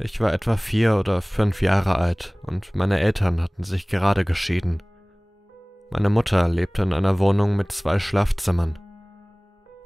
Ich war etwa vier oder fünf Jahre alt und meine Eltern hatten sich gerade geschieden. Meine Mutter lebte in einer Wohnung mit zwei Schlafzimmern.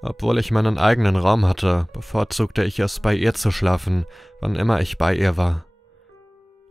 Obwohl ich meinen eigenen Raum hatte, bevorzugte ich es, bei ihr zu schlafen, wann immer ich bei ihr war.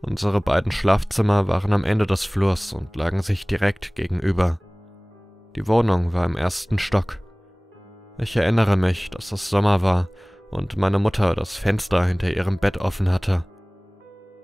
Unsere beiden Schlafzimmer waren am Ende des Flurs und lagen sich direkt gegenüber. Die Wohnung war im ersten Stock. Ich erinnere mich, dass es Sommer war und meine Mutter das Fenster hinter ihrem Bett offen hatte.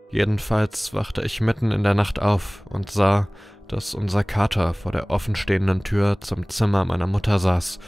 Jedenfalls wachte ich mitten in der Nacht auf und sah, dass unser Kater vor der offenstehenden Tür zum Zimmer meiner Mutter saß,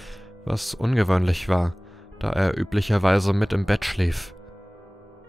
was ungewöhnlich war, da er üblicherweise mit im Bett schlief.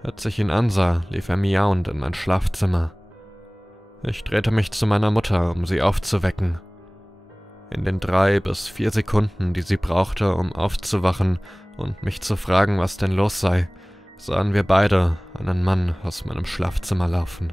Als ich ihn ansah, lief er miauend in mein Schlafzimmer. Ich drehte mich zu meiner Mutter, um sie aufzuwecken. In den drei bis vier Sekunden, die sie brauchte, um aufzuwachen und mich zu fragen, was denn los sei, sahen wir beide einen Mann aus meinem Schlafzimmer laufen.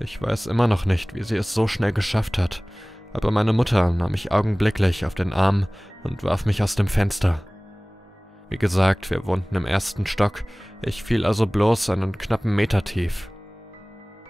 Ich weiß immer noch nicht, wie sie es so schnell geschafft hat, aber meine Mutter nahm mich augenblicklich auf den Arm und warf mich aus dem Fenster. Wie gesagt, wir wohnten im ersten Stock, ich fiel also bloß einen knappen Meter tief.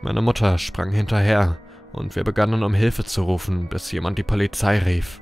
Meine Mutter sprang hinterher und wir begannen um Hilfe zu rufen, bis jemand die Polizei rief.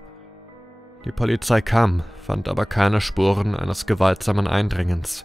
Die Polizei kam, fand aber keine Spuren eines gewaltsamen Eindringens.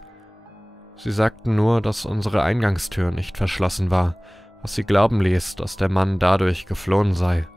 Sie sagten nur, dass unsere Eingangstür nicht verschlossen war, was sie glauben ließ, dass der Mann dadurch geflohen sei.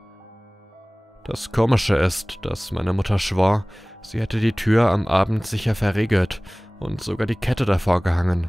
Das Komische ist, dass meine Mutter schwor, sie hätte die Tür am Abend sicher verriegelt und sogar die Kette davor gehangen.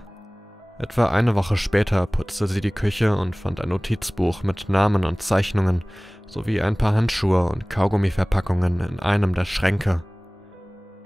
Etwa eine Woche später putzte sie die Küche und fand ein Notizbuch mit Namen und Zeichnungen sowie ein paar Handschuhe und Kaugummiverpackungen in einem der Schränke.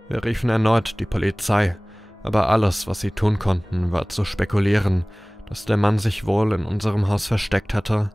Wir riefen erneut die Polizei, aber alles, was sie tun konnten, war zu spekulieren, dass der Mann sich wohl in unserem Haus versteckt hatte,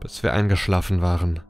bis wir eingeschlafen waren.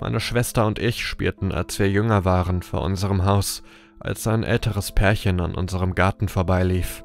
Meine Schwester und ich spielten, als wir jünger waren, vor unserem Haus, als ein älteres Pärchen an unserem Garten vorbeilief.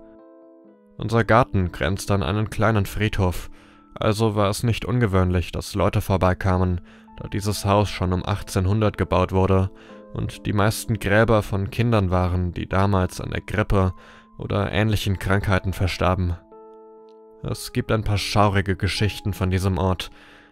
Unser Garten grenzte an einen kleinen Friedhof, also war es nicht ungewöhnlich, dass Leute vorbeikamen, da dieses Haus schon um 1800 gebaut wurde und die meisten Gräber von Kindern waren, die damals an der Grippe oder ähnlichen Krankheiten verstarben. Es gibt ein paar schaurige Geschichten von diesem Ort,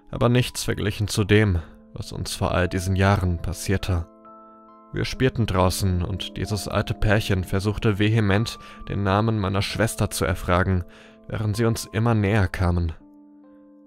aber nichts verglichen zu dem, was uns vor all diesen Jahren passierte. Wir spielten draußen und dieses alte Pärchen versuchte vehement, den Namen meiner Schwester zu erfragen, während sie uns immer näher kamen.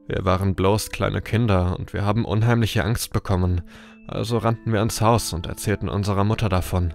Wir waren bloß kleine Kinder und wir haben unheimliche Angst bekommen, also rannten wir ins Haus und erzählten unserer Mutter davon.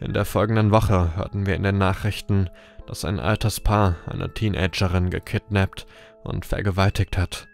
In der folgenden Woche hörten wir in den Nachrichten, dass ein altes Paar eine Teenagerin gekidnappt und vergewaltigt hat.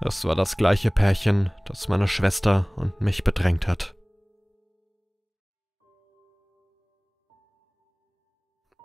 Es war das gleiche Pärchen, das meine Schwester und mich bedrängt hat.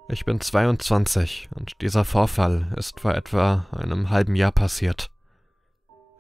Ich bin 22 und dieser Vorfall ist vor etwa einem halben Jahr passiert.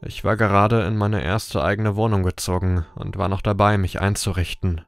Ich war gerade in meine erste eigene Wohnung gezogen und war noch dabei, mich einzurichten.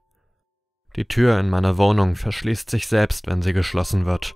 Die Tür in meiner Wohnung verschließt sich selbst, wenn sie geschlossen wird,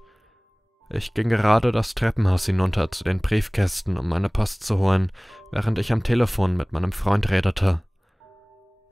ich ging gerade das Treppenhaus hinunter zu den Briefkästen, um meine Post zu holen, während ich am Telefon mit meinem Freund redete.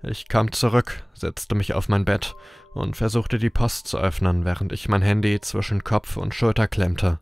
Ich kam zurück, setzte mich auf mein Bett und versuchte die Post zu öffnen, während ich mein Handy zwischen Kopf und Schulter klemmte.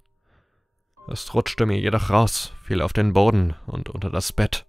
Es rutschte mir jedoch raus, fiel auf den Boden und unter das Bett.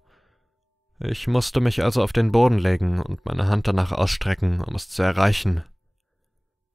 Ich musste mich also auf den Boden legen und meine Hand danach ausstrecken, um es zu erreichen.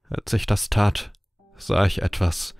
Als ich das tat, sah ich etwas,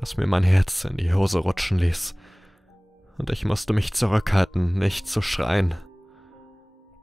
was mir mein Herz in die Hose rutschen ließ. Und ich musste mich zurückhalten, nicht zu schreien.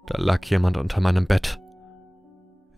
Da lag jemand unter meinem Bett.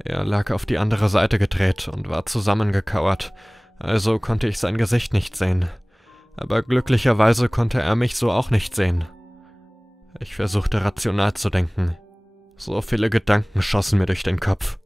Er lag auf die andere Seite gedreht und war zusammengekauert, also konnte ich sein Gesicht nicht sehen. Aber glücklicherweise konnte er mich so auch nicht sehen. Ich versuchte rational zu denken. So viele Gedanken schossen mir durch den Kopf.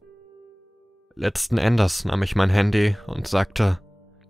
Letzten Endes nahm ich mein Handy und sagte,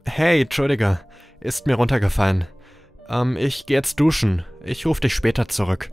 Hey, Entschuldige, ist mir runtergefallen. Ähm, ich geh jetzt duschen. Ich ruf dich später zurück.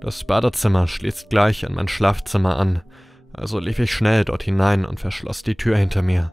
Das Badezimmer schließt gleich an mein Schlafzimmer an, also lief ich schnell dort hinein und verschloss die Tür hinter mir.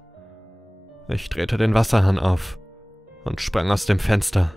Ich drehte den Wasserhahn auf und sprang aus dem Fenster.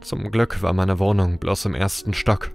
Zum Glück war meine Wohnung bloß im ersten Stock.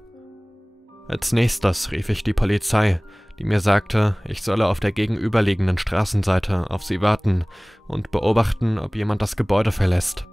Als nächstes rief ich die Polizei, die mir sagte, ich solle auf der gegenüberliegenden Straßenseite auf sie warten und beobachten, ob jemand das Gebäude verlässt.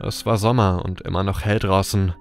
Es war Sommer und immer noch hell draußen.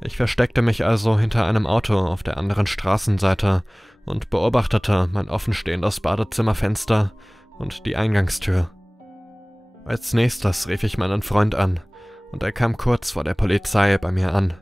Ich versteckte mich also hinter einem Auto auf der anderen Straßenseite und beobachtete mein offenstehendes Badezimmerfenster und die Eingangstür. Als nächstes rief ich meinen Freund an, und er kam kurz vor der Polizei bei mir an.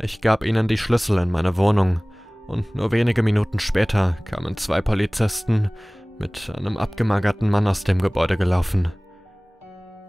Ich gab ihnen die Schlüssel in meine Wohnung, und nur wenige Minuten später kamen zwei Polizisten mit einem abgemagerten Mann aus dem Gebäude gelaufen.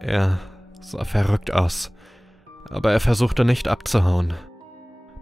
Er sah verrückt aus, aber er versuchte nicht abzuhauen.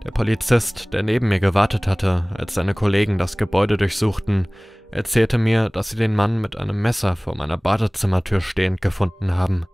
Der Polizist, der neben mir gewartet hatte, als seine Kollegen das Gebäude durchsuchten, erzählte mir, dass sie den Mann mit einem Messer vor meiner Badezimmertür stehend gefunden haben.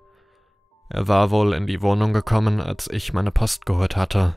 Er war wohl in die Wohnung gekommen, als ich meine Post geholt hatte,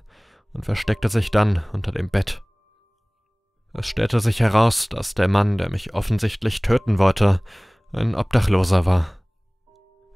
und versteckte sich dann unter dem Bett. Es stellte sich heraus, dass der Mann, der mich offensichtlich töten wollte, ein Obdachloser war.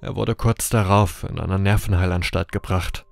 Er wurde kurz darauf in einer Nervenheilanstalt gebracht.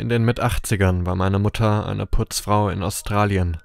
In den Mit-80ern war meine Mutter eine Putzfrau in Australien.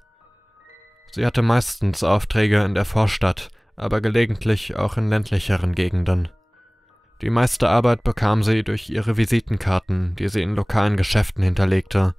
Sie hatte meistens Aufträge in der Vorstadt, aber gelegentlich auch in ländlicheren Gegenden. Die meiste Arbeit bekam sie durch ihre Visitenkarten, die sie in lokalen Geschäften hinterlegte,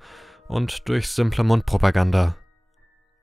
und durch simple Mundpropaganda.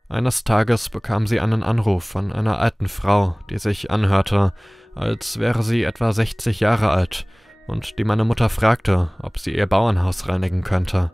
Eines Tages bekam sie einen Anruf von einer alten Frau, die sich anhörte, als wäre sie etwa 60 Jahre alt und die meine Mutter fragte, ob sie ihr Bauernhaus reinigen könnte.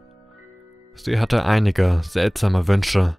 Sie hatte einige seltsame Wünsche,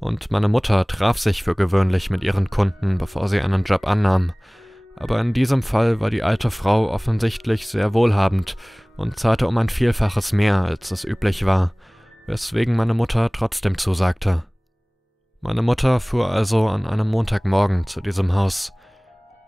und meine Mutter traf sich für gewöhnlich mit ihren Kunden, bevor sie einen Job annahm, aber in diesem Fall war die alte Frau offensichtlich sehr wohlhabend und zahlte um ein Vielfaches mehr, als es üblich war, weswegen meine Mutter trotzdem zusagte. Meine Mutter fuhr also an einem Montagmorgen zu diesem Haus,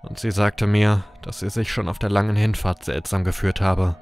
und sie sagte mir, dass sie sich schon auf der langen Hinfahrt seltsam gefühlt habe.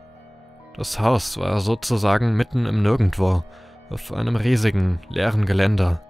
Das Haus war sozusagen mitten im Nirgendwo, auf einem riesigen, leeren Gelände.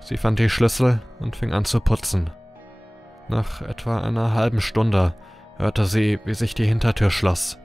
Sie fand die Schlüssel und fing an zu putzen. Nach etwa einer halben Stunde hörte sie, wie sich die Hintertür schloss.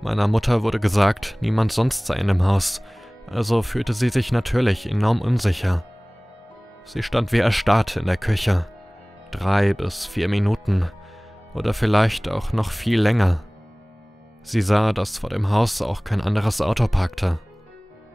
Meiner Mutter wurde gesagt, niemand sonst sei in dem Haus, also fühlte sie sich natürlich enorm unsicher. Sie stand wie erstarrt in der Küche drei bis vier Minuten oder vielleicht auch noch viel länger. Sie sah, dass vor dem Haus auch kein anderes Auto parkte.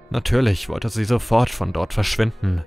Natürlich wollte sie sofort von dort verschwinden,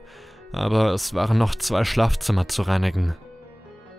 aber es waren noch zwei Schlafzimmer zu reinigen.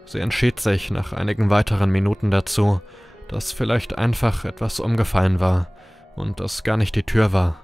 Sie entschied sich nach einigen weiteren Minuten dazu, dass vielleicht einfach etwas umgefallen war und das gar nicht die Tür war.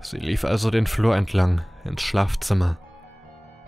Sie lief also den Flur entlang ins Schlafzimmer.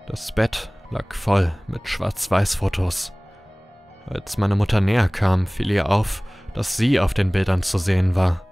Das Bett lag voll mit Schwarz-Weiß-Fotos. Als meine Mutter näher kam, fiel ihr auf, dass sie auf den Bildern zu sehen war.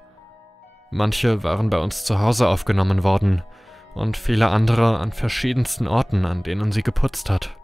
Manche waren bei uns zu Hause aufgenommen worden und viele andere an verschiedensten Orten, an denen sie geputzt hat.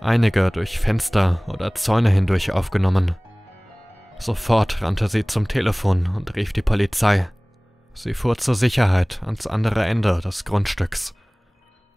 Einige durch Fenster oder Zäune hindurch aufgenommen. Sofort rannte sie zum Telefon und rief die Polizei. Sie fuhr zur Sicherheit ans andere Ende des Grundstücks.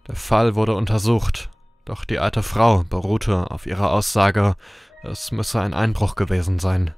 Der Fall wurde untersucht doch die alte Frau beruhte auf ihrer Aussage, es müsse ein Einbruch gewesen sein.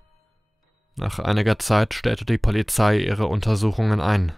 Nach einiger Zeit stellte die Polizei ihre Untersuchungen ein,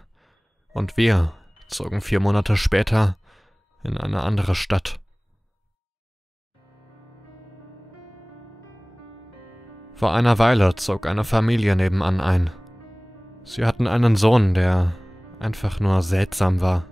und wir zogen vier Monate später in eine andere Stadt. Vor einer Weile zog eine Familie nebenan ein. Sie hatten einen Sohn, der einfach nur seltsam war.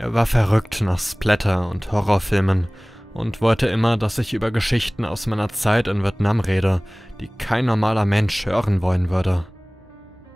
Er war verrückt nach Splatter und Horrorfilmen und wollte immer, dass ich über Geschichten aus meiner Zeit in Vietnam rede, die kein normaler Mensch hören wollen würde.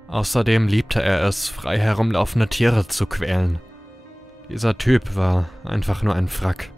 Außerdem liebte er es, frei herumlaufende Tiere zu quälen. Dieser Typ war einfach nur ein Frack.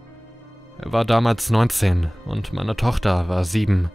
Er war damals 19 und meine Tochter war 7,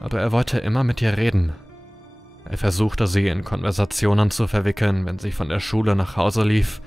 aber er wollte immer mit ihr reden. Er versuchte sie in Konversationen zu verwickeln, wenn sie von der Schule nach Hause lief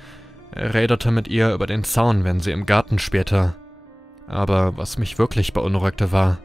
er redete mit ihr über den Zaun, wenn sie im Garten spielte. Aber was mich wirklich beunruhigte war,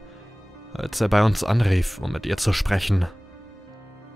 als er bei uns anrief, um mit ihr zu sprechen.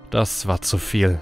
Das war zu viel.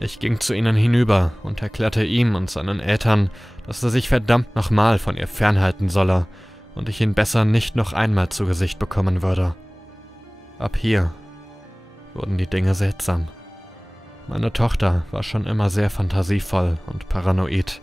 Ich ging zu ihnen hinüber und erklärte ihm und seinen Eltern, dass er sich verdammt nochmal von ihr fernhalten solle und ich ihn besser nicht noch einmal zu Gesicht bekommen würde. Ab hier wurden die Dinge seltsam. Meine Tochter war schon immer sehr fantasievoll und paranoid.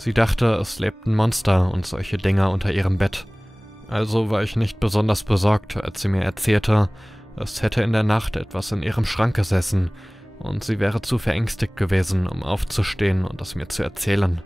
Sie dachte, es lebten Monster und solche Dinger unter ihrem Bett. Also war ich nicht besonders besorgt, als sie mir erzählte, es hätte in der Nacht etwas in ihrem Schrank gesessen und sie wäre zu verängstigt gewesen, um aufzustehen und es mir zu erzählen.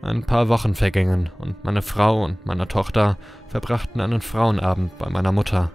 Ein paar Wochen vergingen und meine Frau und meine Tochter verbrachten einen Frauenabend bei meiner Mutter.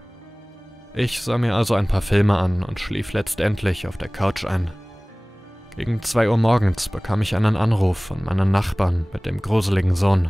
Ich sah mir also ein paar Filme an und schlief letztendlich auf der Couch ein. Gegen zwei Uhr morgens bekam ich einen Anruf von meinen Nachbarn mit dem gruseligen Sohn.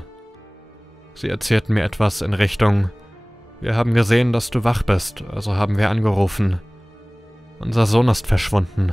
Sie erzählten mir etwas in Richtung, wir haben gesehen, dass du wach bist, also haben wir angerufen. Unser Sohn ist verschwunden.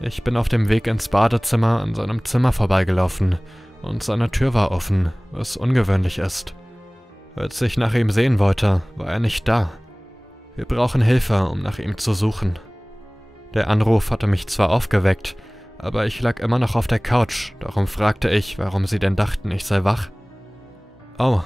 Ich bin auf dem Weg ins Badezimmer an seinem Zimmer vorbeigelaufen und seine Tür war offen, was ungewöhnlich ist. Als ich nach ihm sehen wollte, war er nicht da. Wir brauchen Hilfe, um nach ihm zu suchen. Der Anruf hatte mich zwar aufgeweckt, aber ich lag immer noch auf der Couch, darum fragte ich, warum sie denn dachten, ich sei wach. Oh,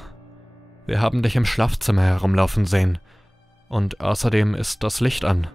wir haben dich im Schlafzimmer herumlaufen sehen. Und außerdem ist das Licht an.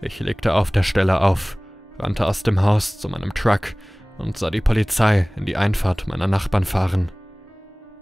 Ich legte auf der Stelle auf, rannte aus dem Haus zu meinem Truck und sah die Polizei in die Einfahrt meiner Nachbarn fahren.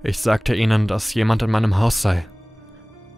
Ich sagte ihnen, dass jemand in meinem Haus sei.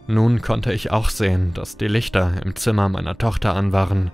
Nun konnte ich auch sehen, dass die Lichter im Zimmer meiner Tochter an waren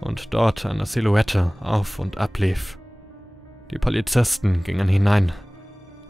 und dort eine Silhouette auf und ablief. Die Polizisten gingen hinein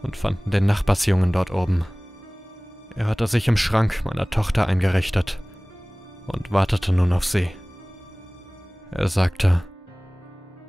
und fanden den Nachbarsjungen dort oben. Er hatte sich im Schrank meiner Tochter eingerichtet und wartete nun auf sie. Er sagte,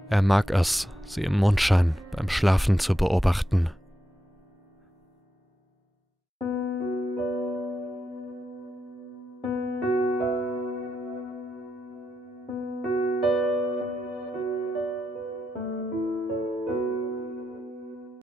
er mag es, sie im Mondschein beim Schlafen zu beobachten.